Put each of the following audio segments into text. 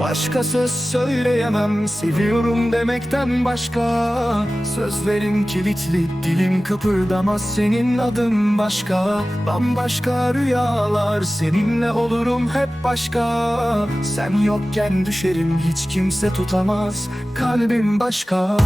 Başka söz söyleyemem Seviyorum demekten başka. Sözlerim kilitli Dilim kıpırdamaz senin adın başka. Bambaşka rüyalar Seninle olurum hep başka. Sen yokken düşerim Hiç kimse tutamaz Kalbim başka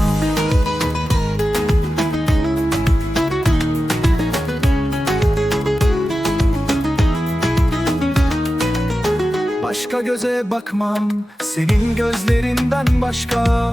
Başka göze bakmam Senin gözlerinden başka.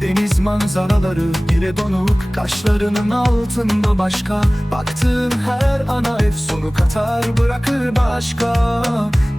Deniz manzaraları bile donuk Kaşlarının altında başka. Baktığın her ana efsunu katar bırakır başka.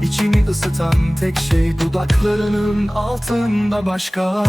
İçimi ısıtan tek şey dudaklarının altında başka.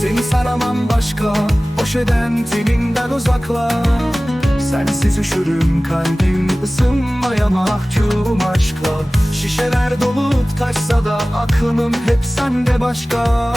Seni saramam başka Boş eden teninden uzakla Sensiz üşürüm kalbim ısınmaya mahkum aşkla Şişeler dolup taşsa da aklımım hep sende başka.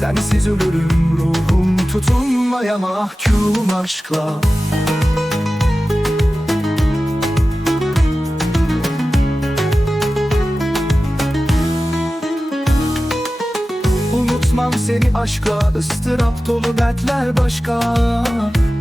Sensiz ölürüm ruhum tutunmaya mahkum aşkla Unutmam seni aşkla ıstırap dolu dertler başka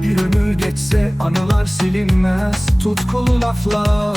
Bir ömür geçse anılar silinmez. Tutkulu lafla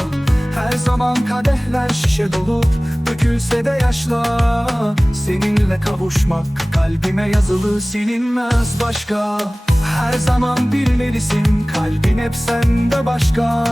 Her zaman kadehler şişe dolup dökülse de yaşla Seninle kavuşmak kalbime yazılı silinmez. Başka Her zaman bilmelisin kalbin hep sende başka.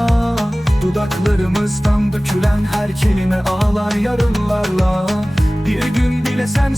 Dudaklarımızdan dökülen her kelime ağlar yarınlarla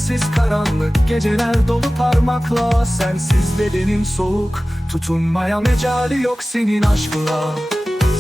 sensiz karanlık Geceler dolu parmakla Sensiz bedenim soğuk Tutunmaya mecali yok senin aşkla.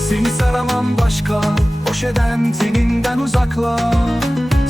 Seni saramam başka Hoş eden teninden uzakla.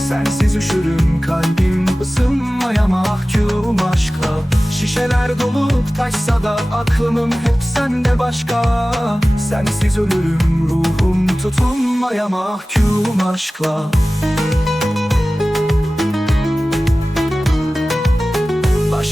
Sensiz üşürüm kalbim ısınmaya mahkum aşkla. Şişeler dolup taşsa da aklımım hep sende başka. Sensiz ölürüm ruhum tutunmaya mahkum aşkla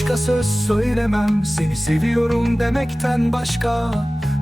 Başka söz söylemem. Seni seviyorum demekten başka.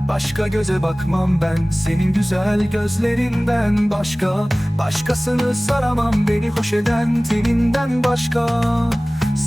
Başka göze bakmam ben. Senin güzel gözlerinden başka. Başkasını saramam. Beni hoş eden teninden başka.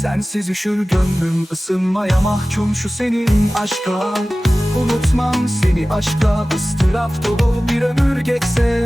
Sensiz üşür gönlüm ısınmaya mahkum şu senin aşka. Unutmam seni aşkla ıstırap dolu bir ömür geçse.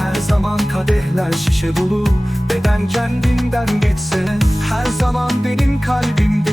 Her zaman kadehler şişe dolu Beden kendinden geçse. Her zaman benim kalbimdesin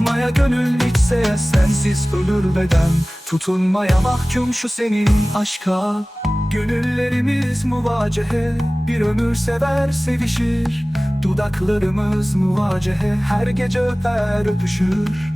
Unutmaya gönül içse Sensiz ölür beden. Tutunmaya mahkum şu senin aşka. Gönüllerimiz muvacehe Bir ömür sever sevişir. Dudaklarımız muvacehe Her gece öper öpüşür.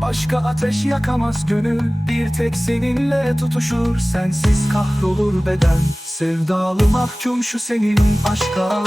Başka ateş yakamaz gönül Bir tek seninle tutuşur. Sensiz kahrolur beden. Sevdalı mahkum şu senin aşka